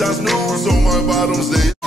ass news on my bottoms. They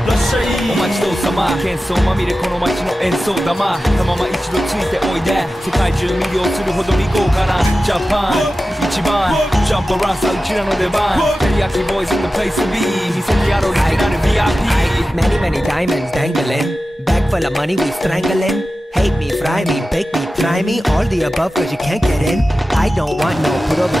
さま喧騒まみれこの街の演奏玉たまま一度ついておいで世界中魅了するほどに豪華なジャパン一番ジャンプランさうちらの出番テリヤキボーイズ in the place to be 店にあるオリジナル VIP Many, many diamonds dangling. Bag full of money, we strangling. Hate me, fry me, bake me, try me. All the above, cause you can't get in. I don't want no problem.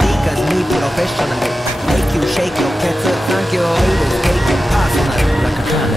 Because me professional. Make you shake your kettle, thank you. Haters, take it personal. Like a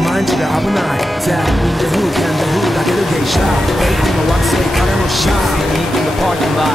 毎日が危ない全員で風景で風だけで芸者エイティの惑星からのシャー See me in the parking lot.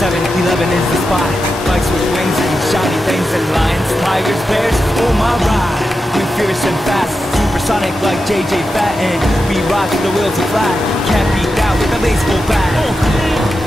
7-Eleven is the spot. Bikes with wings and shiny things And lions, tigers, bears, oh my ride. We fierce and fast. Supersonic like JJ Fatten We rock the wheels of flat Can't beat that with a baseball bat.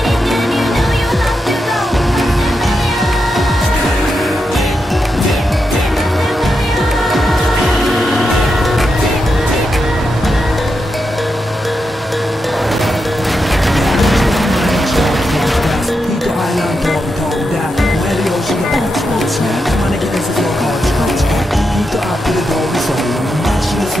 It's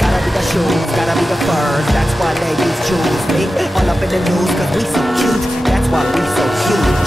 gotta be the shoes, gotta be the furs. That's why ladies choose me. All up in the news, cause we so cute. That's why we so huge.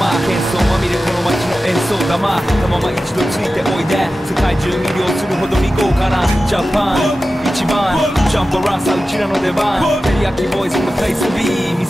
まあ変装まみれこの街の演奏玉たまま一度ついておいで。世界中魅了するほどに豪華なジャパン一番ジャンボランサーうちらの出番。照り焼きボイスのフェイス B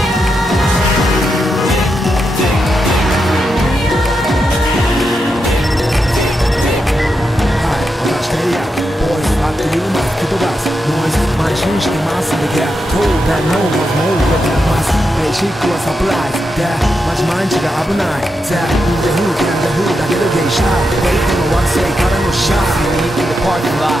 change the mass in the Told that no one's more than that mass They shake your surprise That much mind to the abunai That in the hood and the hood I get a gay shot. Wait for the one say, got no shot. See me in the parking lot.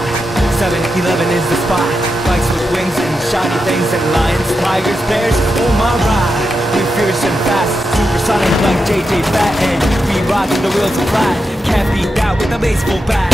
7-Eleven is the spot. Bikes with wings and shiny things And lions, tigers, bears, oh my ride. We're fierce and fast. Supersonic like JJ Fad. And we rock the wheels of flat Can't beat that with a baseball bat.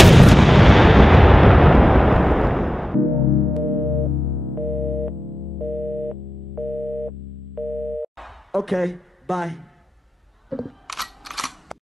Okay, bye